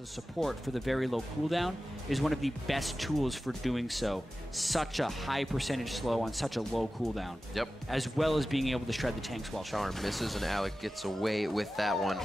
The support for the very low cooldown is one of the best tools for doing so. Such a high percentage slow on such a low cooldown. Yep. As well as being able to shred the tanks while Charm misses and Altec gets away with that one.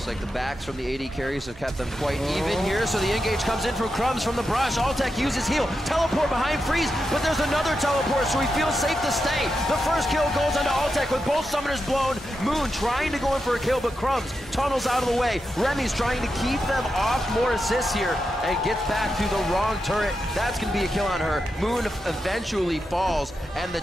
Looks like the backs from the AD carries have kept them quite even here, so the engage comes in from Crumbzz from the brush. Altec uses heal, teleport behind Freeze, but there's another teleport, so he feels safe to stay. The first kill goes onto Altec with both summoners blown. Moon trying to go in for a kill, but Crumbzz tunnels out of the way. Remy's trying to keep them off more assists here and gets back to the wrong turret. That's going to be a kill on her. Moon eventually falls, and the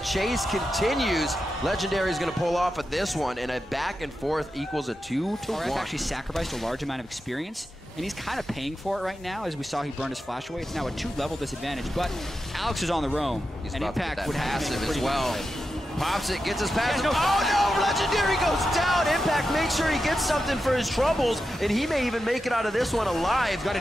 chase continues. Legendary is going to pull off of this one, and a back and forth equals a two to RF one. actually sacrificed a large amount of experience, and he's kind of paying for it right now. As we saw, he burned his flash away. It's now a two-level disadvantage, but Alex is on the roam, He's and about to get Impact would have to make a passive as well. good. Pops it, gets his passive. no- oh no, Legendary goes down. Impact makes sure he gets something for his troubles, and he may even make it out of this one alive. Got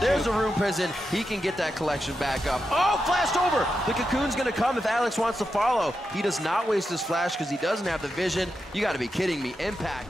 There's a Rune Prison. He can get that collection back up. Oh, flashed over. The cocoon's gonna come if Alex wants to follow. He does not waste his flash because he doesn't have the vision. You gotta be kidding me. Impact.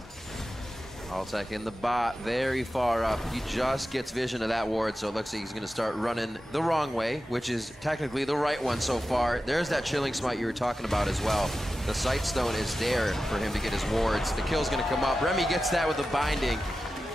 Altec in the bot, very far up. He just gets vision of that ward, so it looks like he's gonna start running the wrong way, which is technically the right one so far. There's that chilling smite you were talking about as well. The sight stone is there for him to get his wards. The kill's gonna come up. Remy gets that with the binding.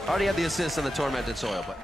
Already had the assist on the tormented soil, but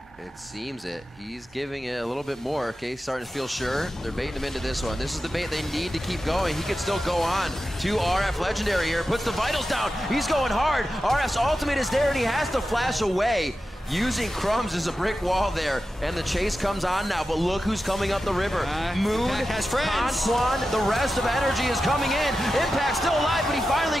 it seems it. He's giving it a little bit more. Okay, starting to feel sure. They're baiting him into this one. This is the bait they need to keep going. He could still go on to RF Legendary here. Puts the vitals down. He's going hard. RF's ultimate is there, and he has to flash away. Using Crumbzz as a brick wall there, and the chase comes on now. But look who's coming up the river. Uh, Moon Impact has friends. Quan, the rest of Energy is coming in. Impact still alive, but he finally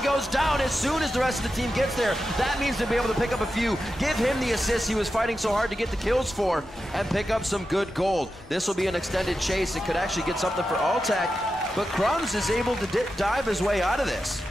goes down as soon as the rest of the team gets there. That means to be able to pick up a few, give him the assist he was fighting so hard to get the kills for, and pick up some good gold. This will be an extended chase. It could actually get something for Altec, but Crumbzz is able to dive his way out of this.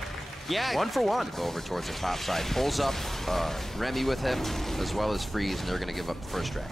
Yeah, One for one. Go over towards the top side. Pulls up uh, Remy with him, as well as Freeze, and they're going to give up the first dragon.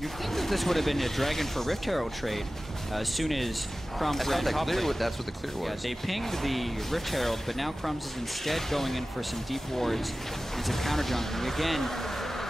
you think that this would have been a Dragon for Rift Herald trade uh, as soon as Crumbzz ran that top clear, lane. that's what the clear Yeah, was. they pinged the Rift Herald, but now Crumbzz is instead going in for some deep wards and some counter junking. Again,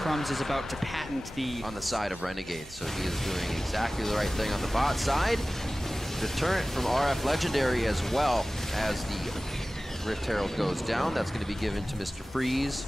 Crumbzz is about to patent the on the side of Renegade, so he is doing exactly the right thing on the bot side. Deterrent from RF Legendary as well as the Rift Herald goes down. That's going to be given to Mr. Freeze.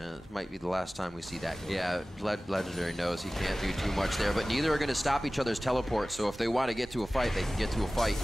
Uh, it might be the last time we see that. Yeah, Le- Legendary knows he can't do too much there, but neither are going to stop each other's teleport, so if they want to get to a fight, they can get to a fight.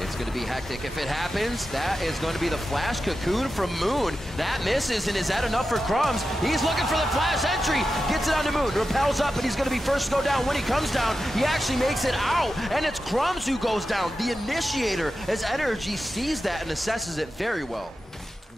It's going to be hectic. If it happens, that is going to be the Flash Cocoon from Moon. That misses, and is that enough for Crumbzz? He's looking for the Flash entry. Gets it on onto Moon, repels up, and he's going to be first to go down. When he comes down, he actually makes it out, and it's Crumbzz who goes down, the initiator, as Energy sees that and assesses it very well.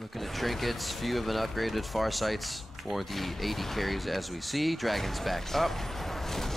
Looking at trinkets, few have been upgraded far sights for the AD carries as we see. Dragon's back up.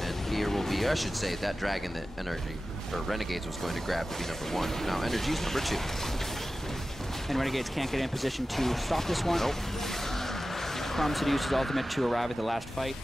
And here will be, I should say, that dragon that Energy, or Renegades was going to grab to be number one. Now Energy's number two. and Renegades can't get in position to stop this one. Nope. Used his ultimate to arrive at the last fight.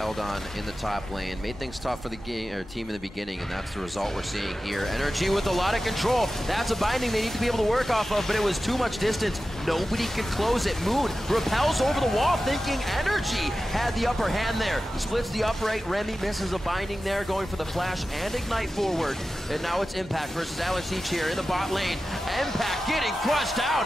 Held on in the top lane, made things tough for the game team in the beginning, and that's the result we're seeing here. Energy with a lot of control. That's a binding they need to be able to work off of, but it was too much distance. Nobody could close it. Moon repels over the wall, thinking Energy had the upper hand there. Splits the upright. Remy misses a binding there, going for the flash and ignite forward. And now it's Impact versus Alex Ich here in the bot lane. Impact getting crushed down.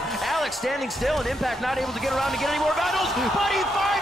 Alex standing still, and Impact not able to get around to get any more vitals, but he does.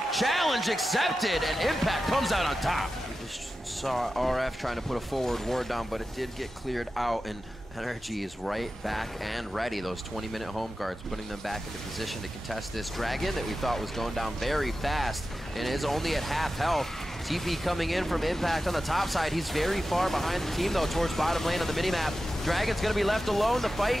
Challenge accepted, and Impact comes out on top. We just saw RF trying to put a forward ward down, but it did get cleared out, and Energy is right back and ready. Those 20-minute home guards putting them back into position to contest this dragon that we thought was going down very fast and is only at half health. TP coming in from Impact on the top side. He's very far behind the team, though, towards bottom lane on the minimap. Dragon's going to be left alone. The fight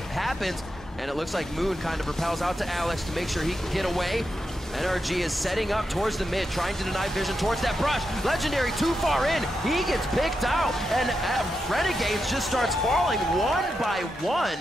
happens, and it looks like Moon kind of propels out to Alex to make sure he can get away. NRG is setting up towards the mid, trying to deny vision towards that brush. Legendary too far in. He gets picked out, and uh, Renegades just starts falling one by one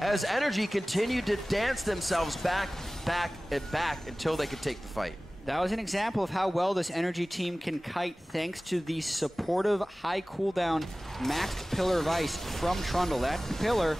as Energy continued to dance themselves back, back, and back until they could take the fight. That was an example of how well this energy team can kite thanks to the supportive, high cooldown, maxed Pillar of Ice from Trundle. That pillar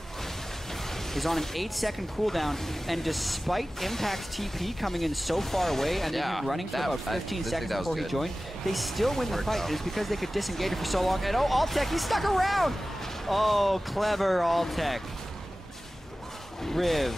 is on an 8 second cooldown, and despite Impact's TP coming in so far away and Yeah, they've been running for that- about 15 think seconds before he joined, they still win the fight. And it's because they could disengage it for so long. And oh, Altec, he stuck around! Oh, clever Altec. Riv.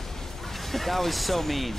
That was so mean.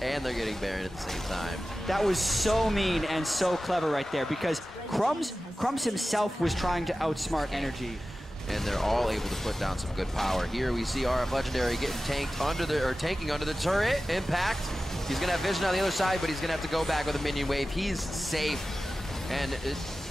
And they're getting Baron at the same time. That was so mean and so clever right there because Crumbzz, Crumbzz himself was trying to outsmart Energy. And they're all able to put down some good power. Here we see RF Legendary getting tanked under the or tanking under the turret. Impact. He's gonna have vision on the other side, but he's gonna have to go back with a minion wave. He's safe, and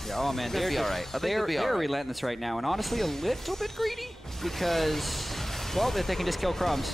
Yeah, oh man, they're be just- all right. I think they're, they'll be all they're right. relentless right now, and honestly, a little bit greedy because, well, if they can just kill Crumbzz.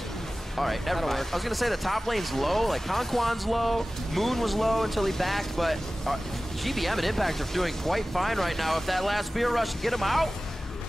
all right, never That'll mind. work. I was gonna say the top lane's low, like Conquan's low, Moon was low until he backed, but uh, GBM and Impact are doing quite fine right now. If that last spear rush can get him out.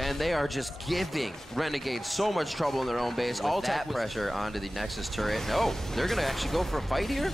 And they are just giving Renegade so much trouble in their own base. All that pressure onto the Nexus turret. No, they're gonna actually go for a fight here.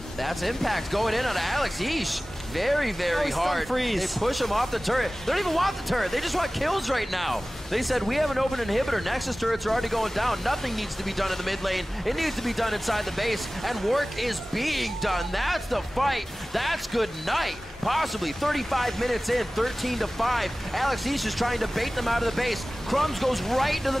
That's Impact going in on Alex Ich. Very, very Oh, hard. freeze. They push him off the turret. They don't even want the turret. They just want kills right now. They said, we have an open inhibitor. Nexus turrets are already going down. Nothing needs to be done in the mid lane. It needs to be done inside the base. And work is being done. That's the fight. That's good night. Possibly 35 minutes in, 13 to 5. Alex Ich is trying to bait them out of the base. Crumbzz goes right into the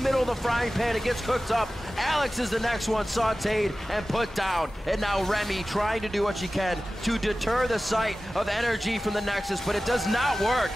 middle of the frying pan. It gets cooked up. Alex is the next one sauteed and put down. And now Remy trying to do what she can to deter the sight of Energy from the Nexus, but it does not work.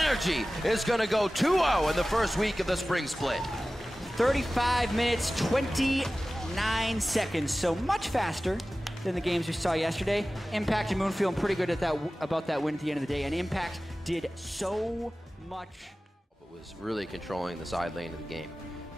Energy is going to go 2-0 in the first week of the spring split. 35 minutes, 29 seconds, so much faster than the games we saw yesterday. Impact and Moon feeling pretty good at that about that win at the end of the day, and Impact did so much. But was really controlling the side lane of the game.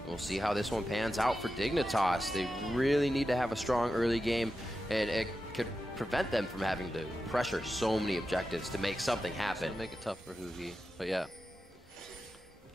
We'll see how this one pans out for Dignitas. They really need to have a strong early game, and it could prevent them from having to pressure so many objectives to make something happen. Make it tough for Huhi. But yeah.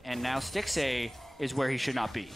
And now Stixxay is where he should not be.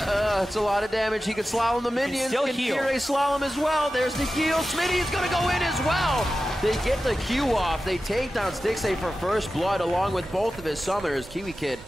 Uh, it's a lot of damage. He could slalom the minions. still Can heal. Kirei slalom as well. There's the heal. Smitty is going to go in as well. They get the Q off. They take down Stixxay for first blood along with both of his summoners. Kiwi Kid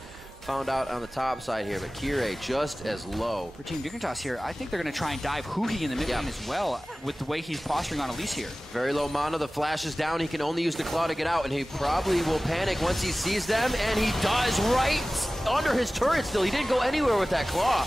found out on the top side here, but Kirei just as low. For Team Dignitas here, I think they're going to try and dive Huhi in the mid Yeah. lane as well with the way he's posturing on Elise here. Very low mana. The flash is down. He can only use the claw to get out, and he probably will panic once he sees them, and he does right under his turret still. He didn't go anywhere with that claw.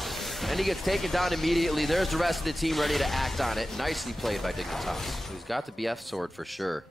And he gets taken down immediately. There's the rest of the team ready to act on it. Nicely played by Dignitas. He's got the BF sword for sure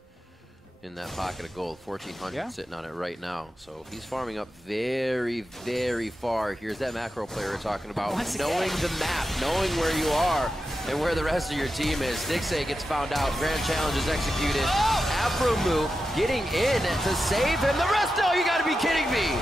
in that pocket of gold. 1400 Yeah. sitting on it right now. So he's farming up very, very far. Here's that macro player we're talking about. Once again. knowing the map, knowing where you are and where the rest of your team is. Dixie gets found out. Grand challenge is executed. Oh! aphromoo getting in to save him. The rest, oh, you gotta be kidding me.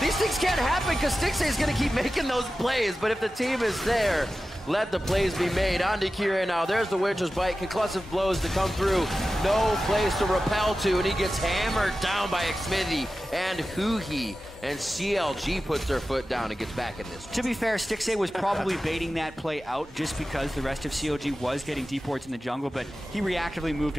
These things can't happen because Dixie is gonna keep making those plays, but if the team is there, let the plays be made. On to Kira now. There's the Winter's Bite. Conclusive blows to come through. No place to repel to, and he gets hammered down by Xmithie and Huhi. And CLG puts their foot down and gets back in this. To be fair, Stixxay was probably baiting that play out just because the rest of COG was getting deep wards in the jungle, but he reactively moved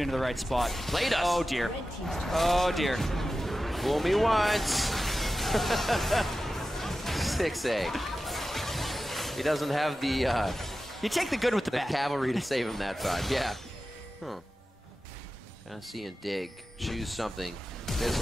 into the right spot. Played us. Oh dear. Oh dear. Fool me once. 6A. He doesn't have the uh, You take the good with the the bad. cavalry to save him that time. Yeah. Huh. Kind of seeing Dig choose something.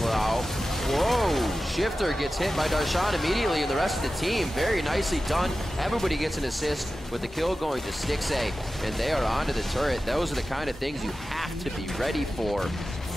Out. Whoa! Shiphtur gets hit by Darshan immediately, and the rest of the team very nicely done. Everybody gets an assist with the kill going to Stixxay, and they are onto the turret. Those are the kind of things you have to be ready for.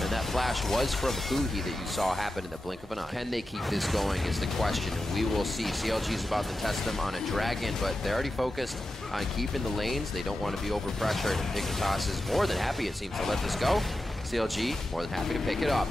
And that flash was from Huhi that you saw happen in the blink of an eye. Can they keep this going is the question, and we will see. CLG is about to test them on a dragon, but they're already focused on keeping the lanes. They don't want to be overpressured, and Dignitas is more than happy, it seems, to let this go. CLG, more than happy to pick it up.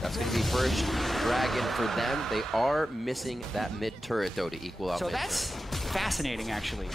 That's going to be first dragon for them. They are missing that mid turret, though, to equal out So that's fascinating, actually.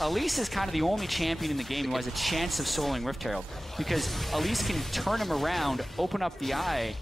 Elise is kind of the only champion in the game who has a chance of soloing Rift Herald because Elise can turn him around, open up the eye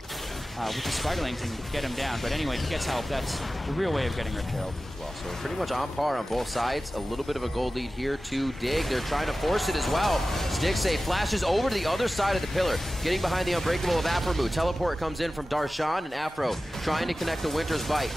uh, with the Spiderlings and get him down. But anyway, if he gets help, that's the real way of getting Rift Herald. as well. So pretty much on par on both sides. A little bit of a gold lead here to Dig. They're trying to force it as well. Stixxay flashes over to the other side of the pillar, getting behind the Unbreakable of aphromoo. Teleport comes in from Darshan and Afro trying to connect the Winter's Bite.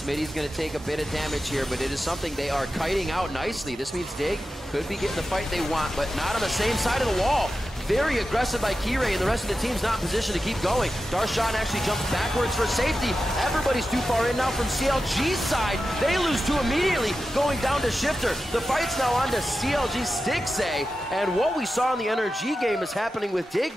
Smitty's going to take a bit of damage here, but it is something they are kiting out nicely. This means Dig could be getting the fight they want, but not on the same side of the wall. Very aggressive by Kirei, and the rest of the team's not in position to keep going. Darshan actually jumps backwards for safety. Everybody's too far in now from CLG's side. They lose two immediately, going down to Shiphtur. The fight's now on to CLG Stixxay, eh? and what we saw in the NRG game is happening with Dig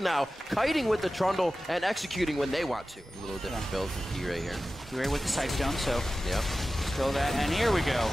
now, kiting with the Trundle and executing when they want to. A little different build from Kirei here. Kirei with the sight stone, so Yep. still that. And here we go.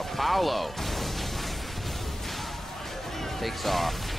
Apollo takes off.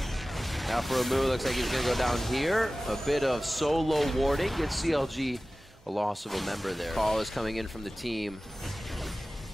Now for a move, looks like he's gonna go down here. A bit of solo warding, gets CLG a loss of a member there. Call is coming in from the team.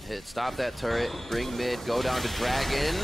Hit, stop that turret, bring mid, go down to Dragon.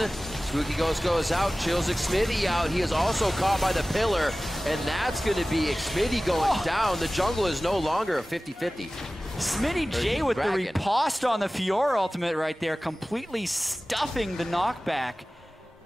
Spooky Ghost goes out, chills Xmithie out. He is also caught by the pillar, and that's gonna be Xmithie going Oh. down. The jungle is no longer a 50-50. Smitty J with the Dragon. riposte on the Fiora ultimate right there, completely stuffing the knockback.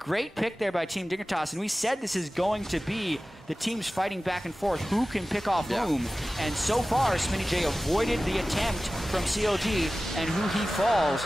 Great pick there by Team Dignitas, and we said this is going to be the teams fighting back and forth. Who can pick off Yeah. whom? And so far, Smitty J avoided the attempt from CLG, and Huhi falls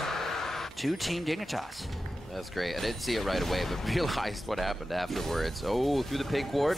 to Team Dignitas. That's great. I didn't see it right away, but realized what happened afterwards. Oh, through the pink ward.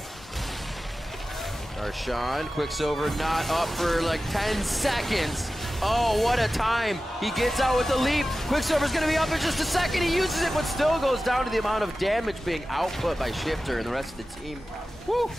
Darshan, Quicksilver not up for like 10 seconds. Oh, what a time. He gets out with the leap. Quicksilver's gonna be up in just a second. He uses it, but still goes down to the amount of damage being output by Shiphtur and the rest of the team. Woo!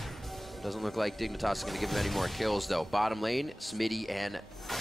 Doesn't look like Dignitas is gonna give him any more kills though. Bottom lane, Smitty and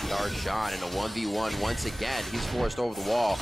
Darshan in a 1v1 once again. He's forced over the wall.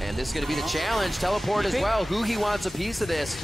And this is gonna be the challenge. Teleport as well. Huhi wants a piece of this.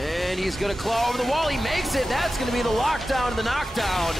And he's gonna claw over the wall. He makes it. That's gonna be the lockdown and the knockdown.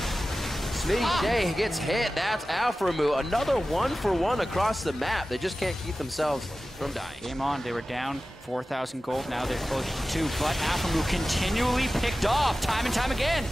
Smitty ah. J gets hit. That's aphromoo. Another one for one across the map. They just can't keep themselves from dying. Game on, they were down 4,000 gold, now they're close to two, but aphromoo continually picked off time and time again.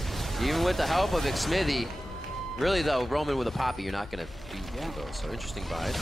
Even with the help of Xmithie, really though, Roman with a poppy, you're not gonna beat Yeah. those. So interesting buys.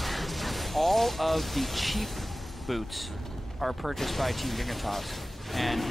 all of the cheap boots are purchased by Team Dignitas, and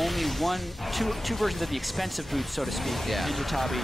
only one, two, two versions of the expensive boots, so to speak, Yeah. Ninja Tabi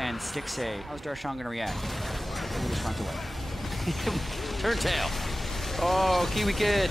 and Stixxay. How's Darshan going to react? He just runs away. Turntail. Oh, Kiwi Kid.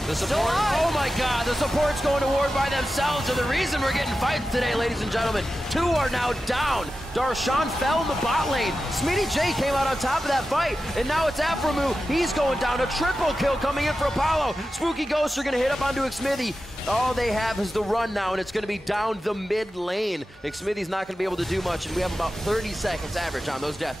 The support. Oh my God, the support's going to war by themselves. And the reason we're getting fights today, ladies and gentlemen. Two are now down. Darshan fell in the bot lane. Smitty J came out on top of that fight. And now it's aphromoo. He's going down. A triple kill coming in for Apollo. Spooky Ghosts are going to hit up onto Xmithie. All they have is the run now, and it's going to be down the mid lane. Xmithie's not going to be able to do much, and we have about 30 seconds average on those death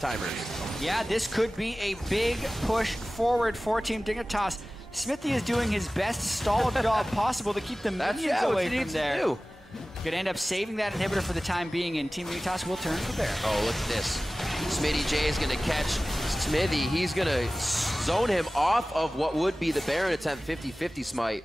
timers. Yeah, this could be a big push forward for Team Dignitas. Xmithie is doing his best stall job possible to keep the That's minions yeah, what away you from need there. to do. Could end up saving that inhibitor for the time being, and Team Dignitas will turn for bear. Oh, look at this. Smitty J is going to catch Xmithie. He's going to zone him off of what would be the Baron attempt 50-50 smite,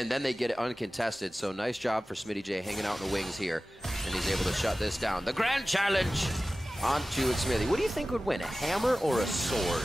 and then they get it uncontested. So nice job for Smitty J hanging out in the wings here, and he's able to shut this down. The grand challenge on onto Xmithie. What do you think would win, a hammer or a sword?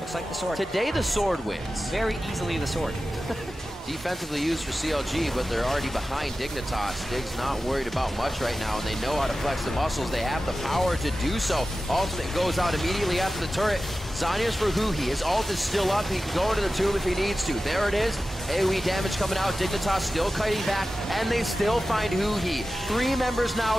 Looks like the sword. Today the sword wins. Very easily the sword. Defensively used for CLG, but they're already behind Dignitas. Dig's not worried about much right now, and they know how to flex the muscles. They have the power to do so. Ultimate goes out immediately after the turret. Zhonya's for Huhi. His ult is still up. He can go into the tomb if he needs to. There it is. AoE damage coming out. Dignitas still kiting back, and they still find Huhi. Three members now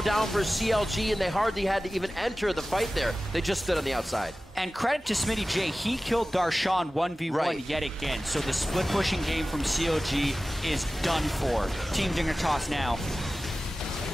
down for CLG, and they hardly had to even enter the fight there. They just stood on the outside. And credit to Smitty J, he killed Darshan 1v1 Right. yet again. So the split pushing game from CLG is done for. Team Dignitas now,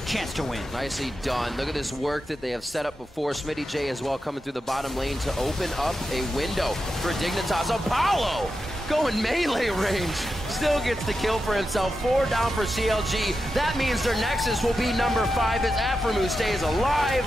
chance to win. Nicely done. Look at this work that they have set up before. Smitty J as well coming through the bottom lane to open up a window for Dignitas. Apollo going melee range. Still gets the kill for himself. Four down for CLG. That means their Nexus will be number five as aphromoo stays alive.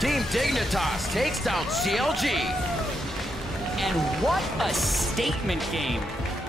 Team Dignitas takes down CLG. And what a statement game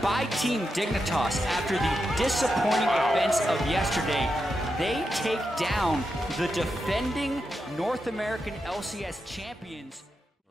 by Team Dignitas after the disappointing events of yesterday. They take down the defending North American LCS champions.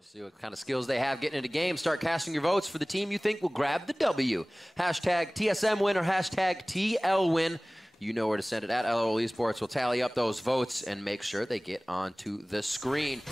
See what kind of skills they have getting into games. Start casting your votes for the team you think will grab the W. Hashtag TSM win or hashtag TL win. You know where to send it at LOL Esports. We'll tally up those votes and make sure they get onto the screen.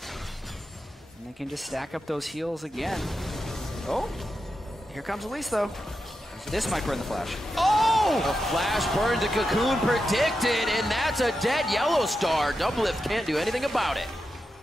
And they can just stack up those heals again. Oh, here comes Elise though. This might burn the flash. Oh! The flash burn the cocoon predicted, and that's a dead yellow star. Doublelift can't do anything about it.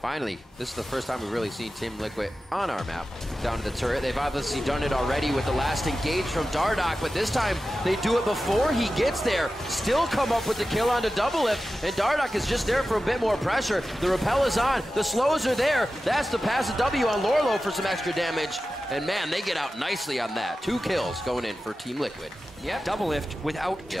Finally, this is the first time we've really seen Team Liquid on our map down to the turret. They've obviously done it already with the last engage from Dardoch, but this time they do it before he gets there. Still come up with the kill on onto Doublelift, and Dardoch is just there for a bit more pressure. The repel is on, the slows are there. That's the pass of W on Lourlo for some extra damage. And man, they get out nicely on that. Two kills going in for Team Liquid. Yep. Doublelift without Yeah.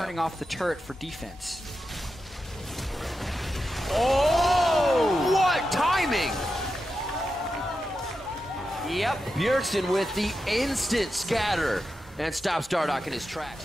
turning off the turret for defense. Oh! What timing! Yep. Bjergsen with the instant scatter and stops Dardoch in his tracks.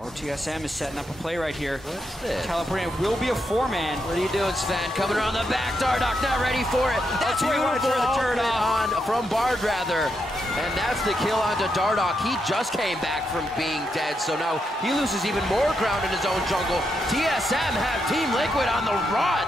Oh, TSM is setting up a play right here. What's this? Teleporting will be a four-man. What are you doing, Sven? Coming around the back, Dardoch not ready for it. That's a where he wanted to turn the turret on from Bard, rather. And that's the kill onto Dardoch. He just came back from being dead, so now he loses even more ground in his own jungle. TSM have Team Liquid on the run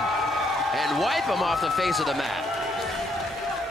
and wipe him off the face of the map.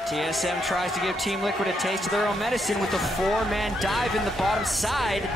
TSM tries to give Team Liquid a taste of their own medicine with the four-man dive in the bottom side.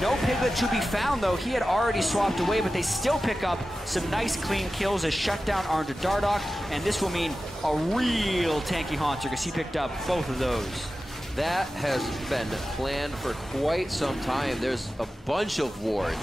No Piglet to be found, though. He had already swapped away, but they still pick up some nice, clean kills as shutdown onto Dardoch, and this will mean a real tanky Hauntzer because he picked up both of those. That has been planned for quite some time. There's a bunch of wards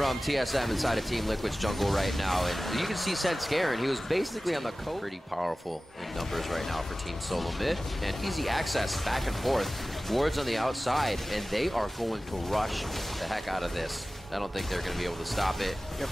from TSM inside of Team Liquid's jungle right now. And you can see Svenskeren, he was basically on the coast. Pretty powerful in numbers right now for Team Solo Mid. And easy access back and forth. Wards on the outside, and they are going to rush the heck out of this. I don't think they're going to be able to stop it. Yep.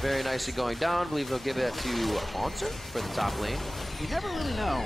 Very nicely going down. I believe they'll give that to Monster for the top lane. You never really know.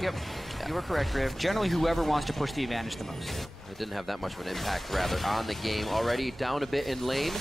Yep, you were correct, Riv. Generally, whoever wants to push the advantage the most. It didn't have that much of an impact, rather, on the game. Already down a bit in lane.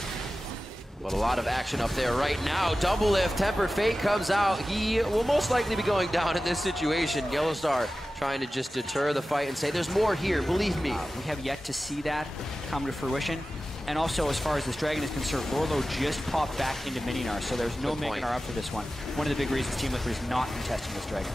But a lot of action up there right now. Double lift, Tempered Fate comes out. He will most likely be going down in this situation. Yellow Star trying to just deter the fight and say, there's more here, believe me. Uh, we have yet to see that come to fruition. And also, as far as this dragon is concerned, Lourlo just popped back into Mini Gnar, so there's no Good making point. her up for this one. One of the big reasons Team Liquid is not contesting this dragon.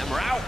And we're out.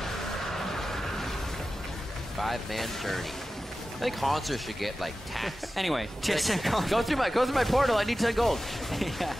Five-man journey. I think Hauntzer should get, like, tax. Anyway, TSM going. go through my go through my portal. I need 10 gold. yeah.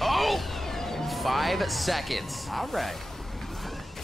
Oh! Five seconds. All right.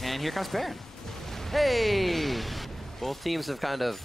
And here comes Baron. Hey! Both teams have kind of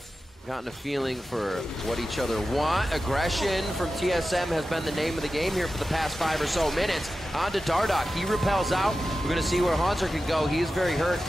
gotten a feeling for what each other want. Aggression from TSM has been the name of the game here for the past five or so minutes. On to Dardoch. He repels out. We're going to see where Hauntzer can go. He's very hurt.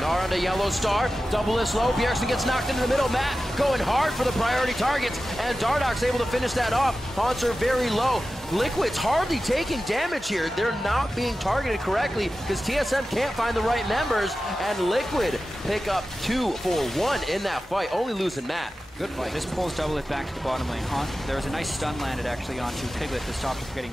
Gnar on to Yellow Star. Double is low. Bjergsen gets knocked into the middle. Matt going hard for the priority targets. And Dardoch's able to finish that off. Hauntzer very low. Liquid's hardly taking damage here. They're not being targeted correctly because TSM can't find the right members. And Liquid pick up two for one in that fight. Only losing Matt. Good fight. This pulls Double It back to the bottom lane. Haunt, there was a nice stun landed actually onto Piglet to stop him from getting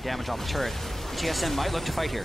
damage on the turret. TSM might look to fight here.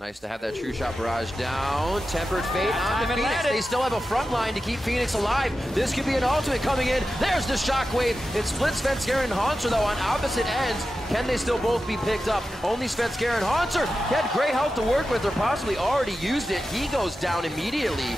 Nice to have that true shot barrage down. Tempered fate on Fenix. landed. They still have a front line to keep Fenix alive. This could be an ultimate coming in. There's the shockwave. It splits Svenskeren and Hauntzer though on opposite ends. Can they still both be picked up? Only Svenskeren and Hauntzer had great health to work with or possibly already used it. He goes down immediately.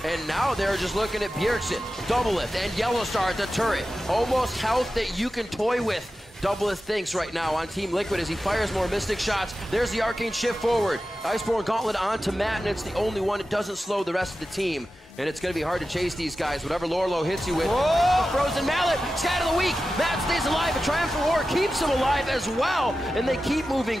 And now they're just looking at Bjergsen, Doublelift, and Yellow Star at the turret. Almost health that you can toy with. Doublelift thinks right now on Team Liquid as he fires more Mystic shots. There's the Arcane Shift forward. Iceborne Gauntlet onto Matt, and it's the only one that doesn't slow the rest of the team. And it's going to be hard to chase these guys, whatever Lourlo hits you with. Whoa! Frozen Mallet, Scatter the Weak. Matt stays alive. A Triumphant Roar keeps him alive as well. And they keep moving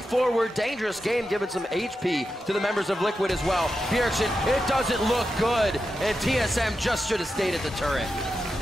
forward. Dangerous game, giving some HP to the members of Liquid as well. Bjergsen, it doesn't look good. And TSM just should have stayed at the turret.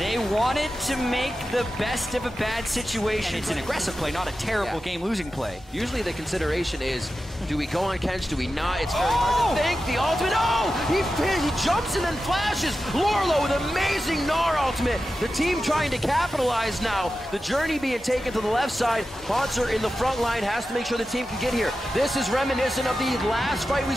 They wanted to make the best of a bad situation. And it's an aggressive play, not a terrible Yeah. game losing play. Usually the consideration is, do we go on Kench, do we not? It's very Oh! hard to oh! think. The ultimate, oh! He, he jumps and then flashes. Lourlo with amazing Gnar ultimate. The team trying to capitalize now. The journey being taken to the left side. Hauntzer in the front line has to make sure the team can get here. This is reminiscent of the last fight we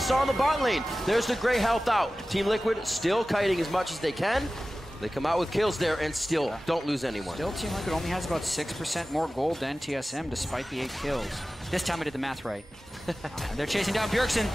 saw in the bot lane. There's the gray health out. Team Liquid still kiting as much as they can. They come out with kills there and still don't lose anyone. Still, Team Liquid only has about 6% more gold than TSM despite the 8 kills. This time I did the math right. They're chasing down Bjergsen.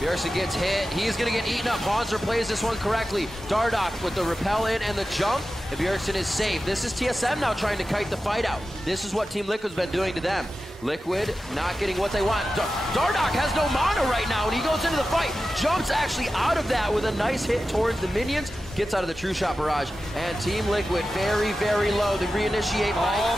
Bjergsen gets hit. He's going to get eaten up. Hauntzer plays this one correctly. Dardoch with the repel in and the jump. And Bjergsen is safe. This is TSM now trying to kite the fight out. This is what Team Liquid's been doing to them. Liquid not getting what they want. Dar Dardoch has no mana right now, and he goes into the fight. Jumps actually out of that with a nice hit towards the minions. Gets out of the True Shot barrage. And Team Liquid very, very low. They reinitiate by Oh,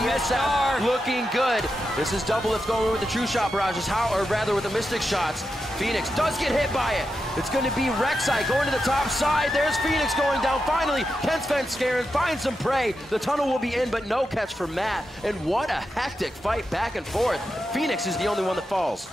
TSM. Looking good. This is Doublelift going with the True Shot barrages. How, or rather with the Mystic shots. Fenix does get hit by it. It's going to be Rek'Sai going to the top side. There's Fenix going down. Finally, Ken Svenskeren finds some prey. The tunnel will be in, but no catch for Matt. And what a hectic fight back and forth. Fenix is the only one that falls.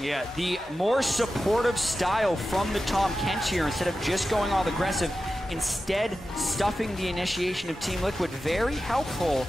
Yeah, the more supportive style from the Tahm Kench here, instead of just going all aggressive, instead stuffing the initiation of Team Liquid, very helpful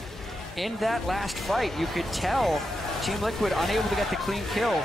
in that last fight. You could tell Team Liquid unable to get the clean kill.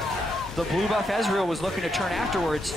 The blue buff Ezreal was looking to turn afterwards.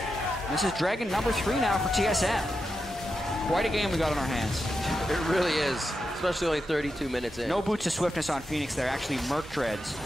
This is Dragon number three now for TSM. Quite a game we got on our hands. It really is, especially only 32 minutes in. No boots of swiftness on Fenix there, actually Merc Treads.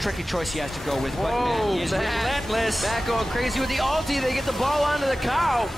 Tricky choice he has to go with, but Whoa, man, he is relentless. Matt going crazy with the ulti. They get the ball onto the cow.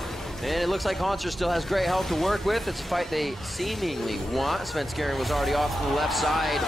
And it looks like Hauntzer still has great health to work with. It's a fight they seemingly want. Svenskeren was already off to the left side.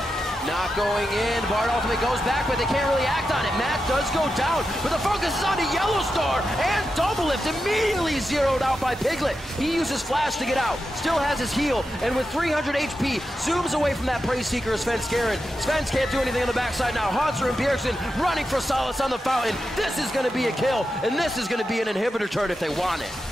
Not going in. Bard ultimate goes back, but they can't really act on it. Matt does go down, but the focus is on the Yellow Star. And Doublelift immediately zeroed out by Piglet. He uses Flash to get out. Still has his heal, and with 300 HP, zooms away from that Prey Seeker as Svenskeren. Svens can't do anything on the backside now. Hauntzer and Bjergsen running for solace on the fountain. This is going to be a kill, and this is going to be an inhibitor turn if they want it.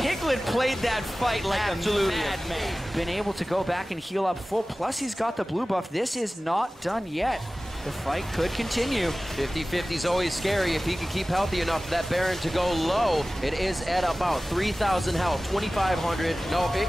Piglet played that fight like Absolutely. a madman. Been able to go back and heal up full, plus he's got the blue buff. This is not done yet. The fight could continue. 50-50 is always scary if he can keep healthy enough for that Baron to go low. It is at about 3,000 health, 2,500. No, it,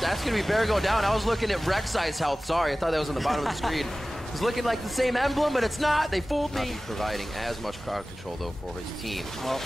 that's going to be Baron going down. I was looking at Rek'Sai's health. Sorry, I thought that was on the bottom of the screen. Was looking like the same emblem, but it's not. They fooled me. providing as much crowd control, though, for his team. Well,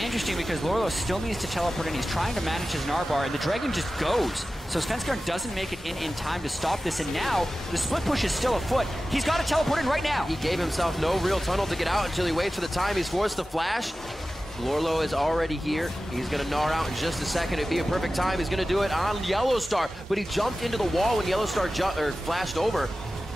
interesting because Lourlo still needs to teleport in. He's trying to manage his Narbar, and the Dragon just goes. So Svenskeren doesn't make it in in time to stop this, and now the split push is still afoot. He's got to teleport in right now. He gave himself no real tunnel to get out until he waits for the time. He's forced to flash. Lourlo is already here. He's going to gnaw out in just a second. It'd be a perfect time. He's going to do it on Yellow Star, but he jumped into the wall when Yellow Star or flashed over.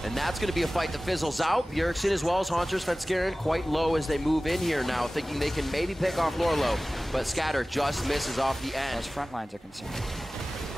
And that's going to be a fight that fizzles out. Bjergsen as well as Hauntzer Svenskeren quite low as they move in here now, thinking they can maybe pick off Lourlo. But Scatter just misses off the end. As front lines are concerned.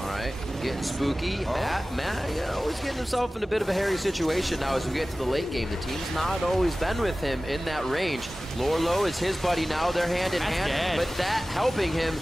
All right, getting spooky. Oh. Matt, Matt, you know, he's getting himself in a bit of a hairy situation now as we get to the late game. The team's not always been with him in that range. Lourlo is his buddy now. They're hand in That's hand, dead. but that helping him.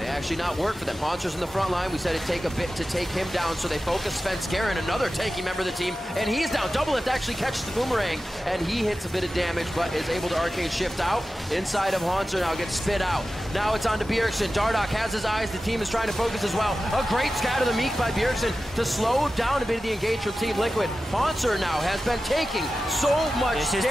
They actually not work for them. Hauntzer's in the front line. We said it'd take a bit to take him down, so they focus Svenskeren, another tanky member of the team, and he's down. Doublelift actually catches the boomerang, and he hits a bit of damage, but is able to arcane shift out. Inside of Hauntzer now gets spit out. Now it's on to Bjergsen. Dardoch has his eyes. The team is trying to focus as well. A great scatter of the meek by Bjergsen to slow down a bit of the engage from Team Liquid. Hauntzer now has been taking so much This is the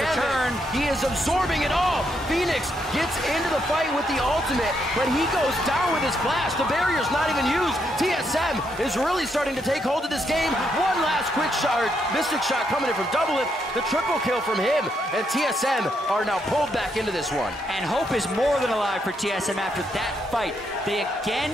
damage. turn. He is absorbing it all. Fenix gets into the fight with the ultimate, but he goes down with his flash. The barrier's not even used. TSM is really starting to take hold of this game. One last quick shot, mystic shot coming in from Doublelift. The triple kill from him, and TSM are now pulled back into this one. And hope is more than alive for TSM after that fight. They again,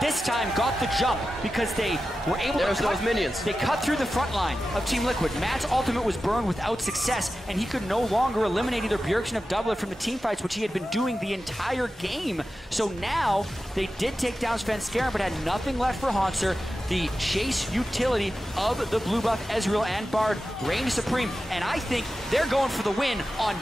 this time, got the jump because they were able There's to cut, those minions. They cut through the front line of Team Liquid. Matt's ultimate was burned without success, and he could no longer eliminate either Bjergsen of Doublet from the team fights, which he had been doing the entire game. So now they did take down Svenskeren, but had nothing left for Hauntzer. The chase utility of the blue buff Ezreal and Bard reigned supreme, and I think they're going for the win on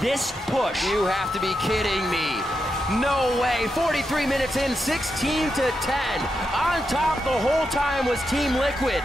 this push. You have to be kidding me. No way. 43 minutes in, 16 to 10. On top the whole time was Team Liquid.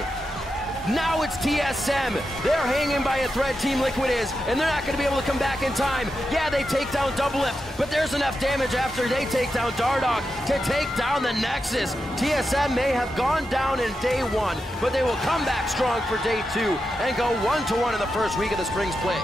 Now it's TSM. They're hanging by a thread, Team Liquid is, and they're not going to be able to come back in time. Yeah, they take down Doublelift, but there's enough damage after they take down Dardoch to take down the Nexus. TSM may have gone down in day one, but they will come back strong for day two and go one to one in the first week of the spring split.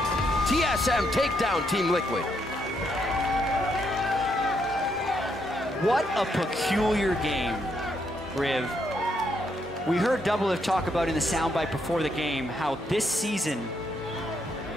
TSM take down Team Liquid. What a peculiar game, Riv. We heard Doublelift talk about in the soundbite before the game how this season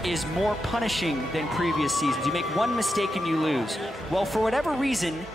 is more punishing than previous seasons. You make one mistake and you lose. Well, for whatever reason,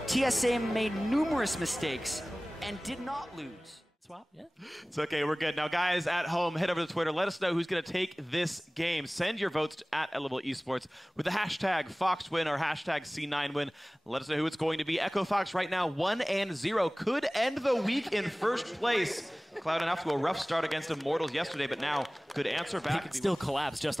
TSA made numerous mistakes and did not lose. Swap, yeah. It's okay, we're good. Now, guys at home, head over to Twitter. Let us know who's going to take this game. Send your votes at Elevable Esports with the hashtag FoxWin or hashtag C9Win. Let us know who it's going to be. Echo Fox right now, 1 and 0. Could end the week in first place. Cloud enough to a rough start against Immortals yesterday, but now could answer back. He could still collapse just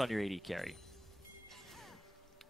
on your AD carry.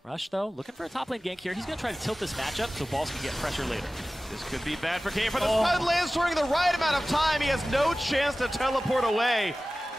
Rush, though, looking for a top lane gank here. He's going to try to tilt this matchup so balls can get pressure later. This could be bad for Kane. For the Oh. Spud lands during the right amount of time. He has no chance to teleport away.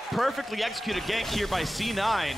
Perfectly executed gank here by C9.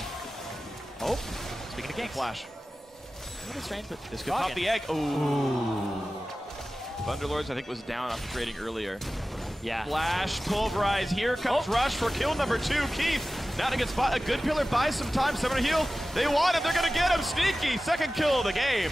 Oh, speaking of ganks. Flash. Strange, but This could pop the egg. Ooh. Thunderlords, I think, was down after trading earlier. Yeah. Flash, pulverize. Here comes Oh. Rush for kill number two. Keith, not a good spot. A good pillar buys some time. Seven heal. They want him. They're going to get him. Sneaky. Second kill of the game.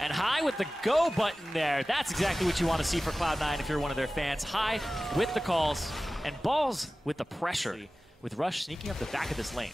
And Hai with the go button there. That's exactly what you want to see for Cloud9 if you're one of their fans. Hai with the calls and balls with the pressure. With Rush sneaking up the back of this lane.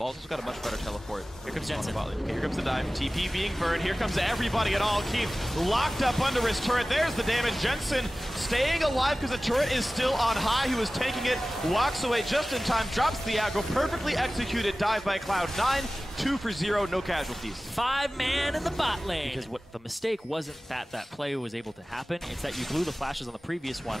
Balls has got a much better teleport. Here comes Jensen. Okay, here comes the dive. TP being burned. Here comes everybody at all. Keith locked up under his turret. There's the damage. Jensen staying alive because the turret is still on high. He was taking it, walks away just in time, drops the aggro. Perfectly executed dive by Cloud9. Two for zero, no casualties. Five man in the bot lane. Because what the mistake wasn't that that play was able to happen. It's that you blew the flashes on the previous one.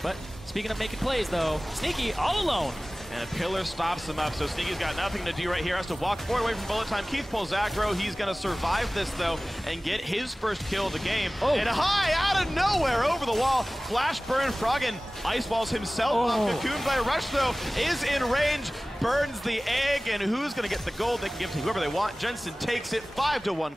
But speaking of making plays, though, Sneaky all alone. And a pillar stops him up, so Sneaky's got nothing to do right here. Has to walk forward away from bullet time. Keith pulls aggro. He's going to survive this, though, and get his first kill of the game. Oh. And Hai out of nowhere over the wall. Flash burn. Froggen ice balls himself Oh. off. Cocoon by Rush, though, is in range. Burns the egg, and who's going to get the gold? They can give to whoever they want. Jensen takes it 5 to 1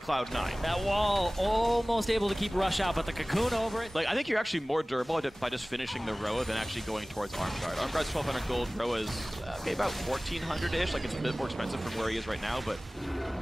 Cloud9. That wall almost able to keep Rush out, but the cocoon over it. Like, I think you're actually more durable by just finishing the Roa than actually going towards Arm Guard. Arm Guard's 1200 gold, Roa's uh, okay, about 1400-ish. Like, it's a bit more expensive from where he is right now, but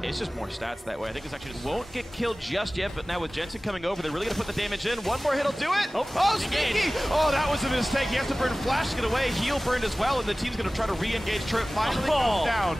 it's just more stats that way. I think this actually just won't get killed just yet, but now with Jensen coming over, they're really going to put the damage in. One more hit will do it. Oh, oh sneaky! Oh, that was a mistake. He has to burn Flash to get away. Heal burned as well, and the team's going to try to re-engage Turret. Finally Oh. comes down.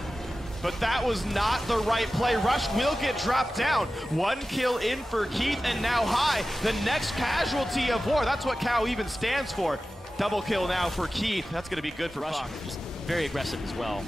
But that was not the right play. Rush will get dropped down. One kill in for Keith, and now Hai, the next casualty of war. That's what Cow even stands for. Double kill now for Keith. That's going to be good for Rush just very aggressive as well.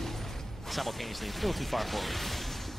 Simultaneously, a little too far forward.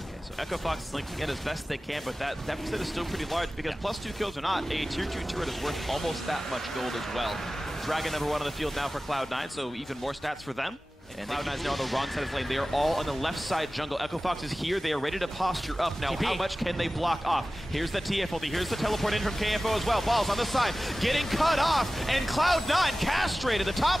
Okay, so Echo Fox is linking in as best they can, but that deficit is still pretty large because plus two kills or not, a tier two turret is worth almost that much gold as well. Dragon number one on the field now for Cloud9, so even more stats for them. And Cloud9 is now on the wrong side of the lane. They are all on the left side jungle. Echo Fox is here. They are ready to posture up. Now, TP. how much can they block off? Here's the TF ulti. Here's the teleport in from KFO as well. Balls on the side. Getting cut off. And Cloud9 castrated. The top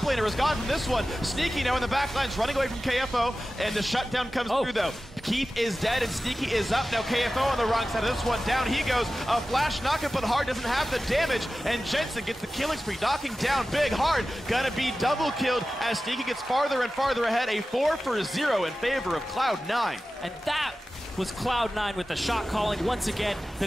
laner has gone from this one. Sneaky now in the back lines, running away from KFO. And the shutdown comes Oh. through, though. Keith is dead and Sneaky is up. Now KFO on the wrong side of this one. Down he goes. A flash knockup, but Hard doesn't have the damage. And Jensen gets the killing spree, knocking down big. Hard gonna be double killed as Sneaky gets farther and farther ahead. A 4 for 0 in favor of Cloud9. And that was Cloud9 with the shot calling. Once again, the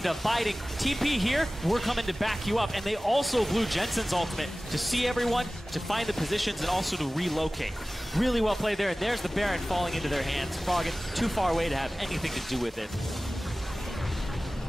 dividing. TP here, we're coming to back you up. And they also blew Jensen's ultimate to see everyone, to find the positions, and also to relocate. Really well played there. And there's the Baron falling into their hands. Froggen too far away to have anything to do with it.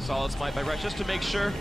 Solid smite by Rex just to make sure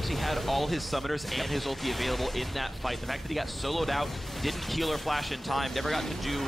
actually had all his summoners and his ulti available in that fight. The fact that he got soloed out, didn't heal or flash in time, never got to do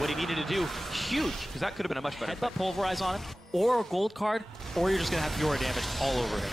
what he needed to do, huge, because that could have been a much better. Headbutt pulverize on him, or a gold card, or you're just going to have Fiora damage all over him.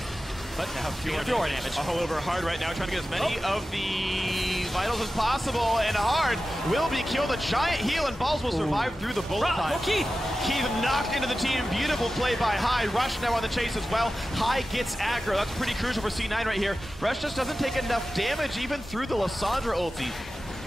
But now Fiora, Fiora damage. All over Hard right now, trying to get as many oh. of the vitals as possible, and Hard will be killed. A giant heal, and Balls will survive through the bullet time. oh, Keith! Keith knocked into the team. Beautiful play by Hai. Rush now on the chase as well. Hai gets aggro. That's pretty crucial for C9 right here. Rush just doesn't take enough damage even through the Lissandra ulti.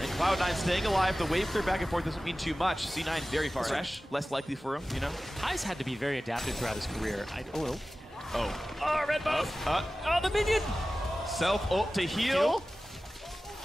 And Cloud9 staying alive. The wave clear back and forth doesn't mean too much. C9 very far. Rush, less likely for him, you know? Hai's had to be very adaptive throughout his career. I, oh, oh. Ah, oh. Oh, red buff! Uh, Oh, the minion! self ult to heal.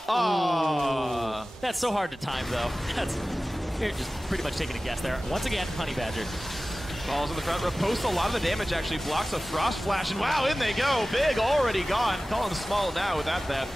Oh. That's so hard to time, though. That's you're just pretty much taking a guess there. Once again, Honey Badger. Balls in the front row. Posts a lot of the damage, actually. Blocks a Frost Flash, and wow, in they go. Big already gone. Call him small now with that. The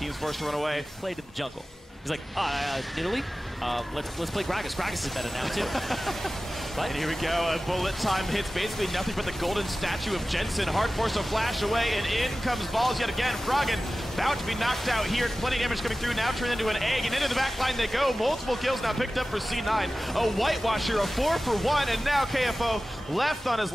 team's forced to run away. Played in the jungle. He's like, uh, Italy? Uh, let's let's play Gragas. Gragas is better now too. but And here we go. A bullet time hits basically nothing but the golden statue of Jensen. Hard force to flash away, and in comes balls yet again. Froggen about to be knocked out here. Plenty of damage coming through. Now turned into an egg, and into the back line they go. Multiple kills now picked up for C9. A whitewash here, a four for one, and now KFO left on his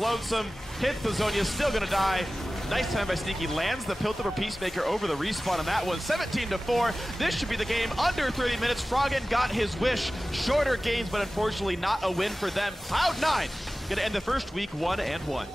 lonesome. Hits the Zhonya, still gonna die. Nice time by Sneaky. Lands the Piltover Peacemaker over the respawn on that one. 17 to 4. This should be the game under 30 minutes. Froggen got his wish. Shorter games, but unfortunately not a win for them. Cloud9 gonna end the first week one and one.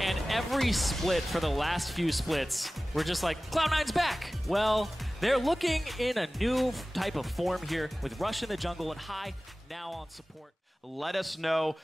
And every split for the last few splits, we're just like, Cloud9's back. Well, they're looking in a new type of form here with Rush in the jungle and Hai now on support. Let us know.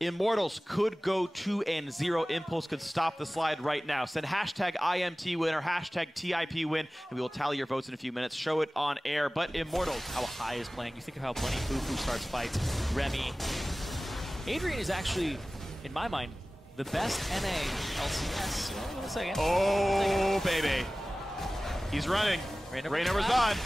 Immortals could go 2 and 0. Impulse could stop the slide right now. Send hashtag IMT win or hashtag TIP win, and we will tally your votes in a few minutes. Show it on air. But Immortals, How High is playing. You think of how Bunny Fufu starts fights, Remy. Adrian is actually, in my mind, the best NA LCS. A second. Oh, baby. He's running. Rainover Rainover's on.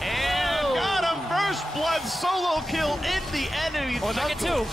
And Oh. got him. First blood solo kill in the enemy. Or oh, second two.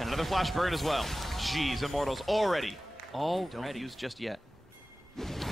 And another flash burn as well. Jeez, Immortals already. Don't Already. use just yet.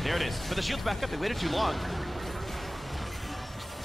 There it is. But the shield's back up. They waited too long.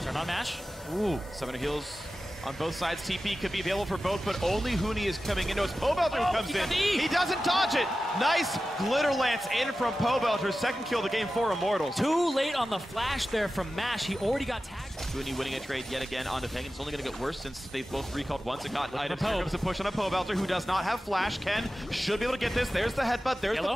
Turn on Mash. Ooh. Summoner heals on both sides. TP could be available for both, but only Huni is coming into us. Pobelter Oh, comes in. He doesn't dodge it. Nice glitter lance in from Pobelter. Second kill of the game for Immortals. Too late on the flash there from Mash. He already got tagged. Huni winning a trade yet again onto Feng. It's only going to get worse since they've both recalled once and got items. Here comes the push on a Pobelter who does not have flash. Ken should be able to get this. There's the headbutt. There's Yellow. the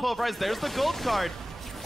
pulverize. There's the gold card.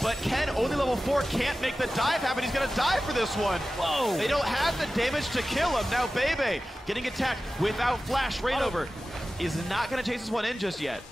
But Ken, only level 4, can't make the dive happen. He's going to die for this one. Whoa. They don't have the damage to kill him. Now Bebe getting attacked without flash. Rainover oh. is not going to chase this one in just yet.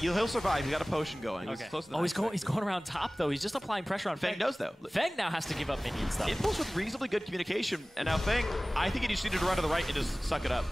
He'll, he'll survive. He's got a potion going. He's close to the oh, he's going. He's going around top though. He's just applying pressure on Feng Feng. knows, though. Feng now has to give up minion stuff. Impulse with reasonably good communication, and now Feng, I think he just needed to run to the right and just suck it up.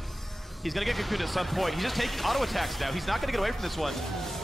He's gonna get cocooned at some point. He's just taking auto attacks now. He's not gonna get away from this one.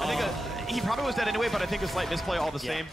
I think uh, he probably was dead anyway, but I think a slight misplay all the Yeah. same.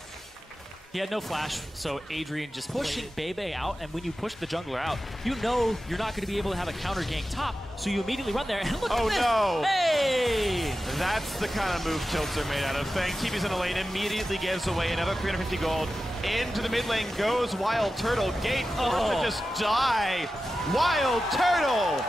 He had no flash, so Adrian just pushing Bebe out, and when you push the jungler out, you know you're not going to be able to have a counter gank top, so you immediately run there, and look Oh, at this! no. Hey! That's the kind of move tilts are made out of. Feng TP's in the lane, immediately gives away another 350 gold. Into the mid lane goes Wild Turtle. Gate forced Oh. to just die. Wild Turtle!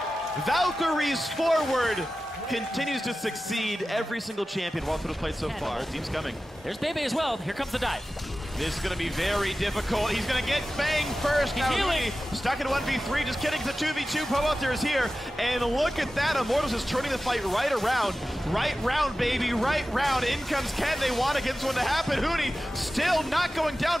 Valkyries forward continues to succeed. Every single champion Wild has played so far. Team's coming. There's Bebe as well. Here comes the dive. This is going to be very difficult. He's going to get Feng first. He's now healing. Stuck in 1v3. Just kidding. It's a 2v2. Pobelter is here. And look at that. Immortals is turning the fight right around. Right round, baby. Right round. In comes Ken. They want to get this one to happen. Hootie still not going down.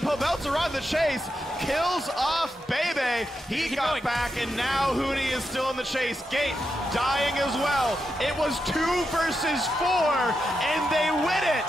Pobelter on the chase. Kills off Bebe. He Keep got going. back, and now Hootie is still in the chase. Gate dying as well. It was two versus four, and they win it.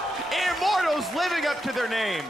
Immortals living up to their name.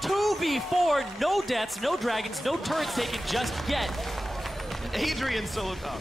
2v4, no deaths, no dragons, no turrets taken just yet. Adrian solo top.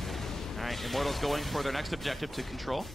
All right, Immortals going for their next objective to control.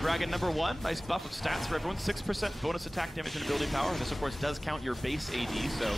Dragon number one, nice buff of stats for everyone. 6% bonus attack damage and ability power. This, of course, does count your base AD, so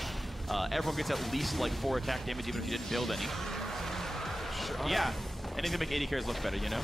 uh, everyone gets at least like four attack damage, even if you didn't build any. Yeah, anything to make AD carries look better, you know?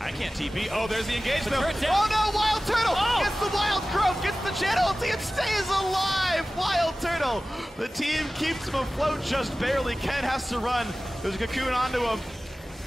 I can't TP. Oh, there's the engagement. turret's in. Oh no, Wild Turtle Oh! gets the Wild Growth, gets the channel, and stays alive. Wild Turtle. The team keeps him afloat just barely. Ken has to run. There's a cocoon onto him.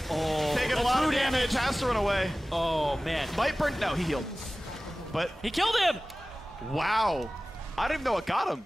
Oh, Taking a lot of true damage. Has to run away. Oh, man. Might burn. No, he healed. But He killed him! wow, I don't even know what got him.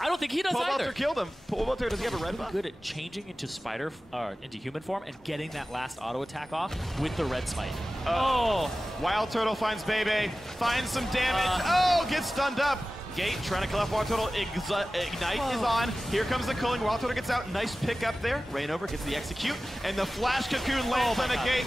I don't think he does Paul either. Belter killed him. Pobelter does he have a red buff? Good at changing into spider, uh, into human form and getting that last auto attack off with the red smite. oh, Wild Turtle finds Bebe, finds some damage. Uh. oh, gets stunned up. Gate trying to kill off Wild Turtle. Ex- Ignite is on. Here comes the culling. Wild Turtle gets out. Nice pick up there. Rainover gets the execute. And the flash cocoon lands Oh on the God. gate.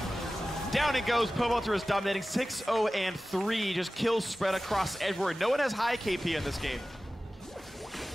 Down it goes. Pobelter is dominating 6-0 and 3. Just kills spread across everywhere. No one has high KP in this game.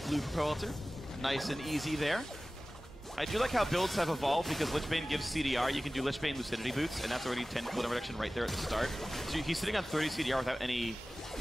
Blue Pobelter. Nice and easy there. I do like how builds have evolved because Lichbane gives CDR. You can do Lichbane Lucidity Boots, and that's already 10 cooldown reduction right there at the start. So he's sitting on 30 CDR without any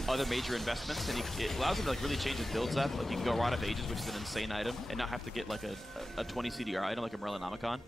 other major investments, and he, it allows him to like really change his builds up. Like you can go Rod of Ages, which is an insane item, and not have to get like a, a 20 CDR item like a Morellonomicon.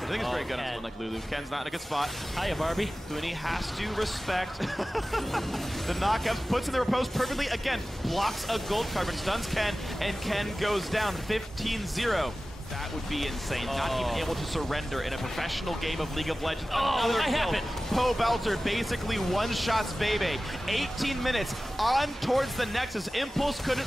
I think it's Oh, very good on someone like Lulu. Ken's not in a good spot. Hiya, Barbie. Huni has to respect the knockups, puts in the repose perfectly, again, blocks a gold carbon, stuns Ken, and Ken goes down 15-0. That would be insane. Not even oh. able to surrender in a professional game of League of Legends. Oh, Another that kill. happened. Pobelter basically one-shots Bebe. 18 minutes on towards the Nexus. Impulse couldn't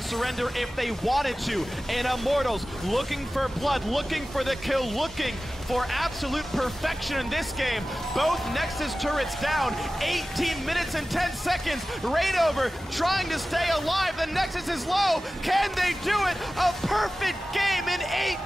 surrender if they wanted to. And Immortals looking for blood, looking for the kill, looking for absolute perfection in this game. Both Nexus turrets down. 18 minutes and 10 seconds. Rainover trying to stay alive. The Nexus is low. Can they do it? A perfect game in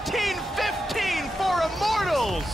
18-15 for Immortals.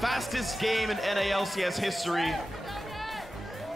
Fastest game in NALCS history.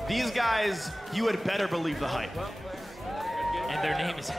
These guys, you had better believe the hype. And their name is.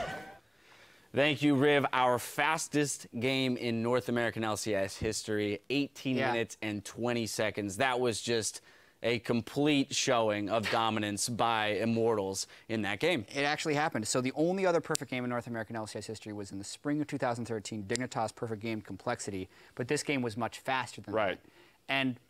Thank you, Riv. Our fastest game in North American LCS history, 18 Yeah. minutes and 20 seconds. That was just a complete showing of dominance by Immortals in that game. It actually happened. So the only other perfect game in North American LCS history was in the spring of 2013, Dignitas Perfect Game Complexity, but this game was much faster than Right. that. And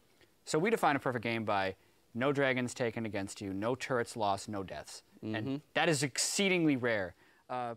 so we define a perfect game by no dragons taken against you, no turrets lost, no deaths. And that is exceedingly rare. Uh,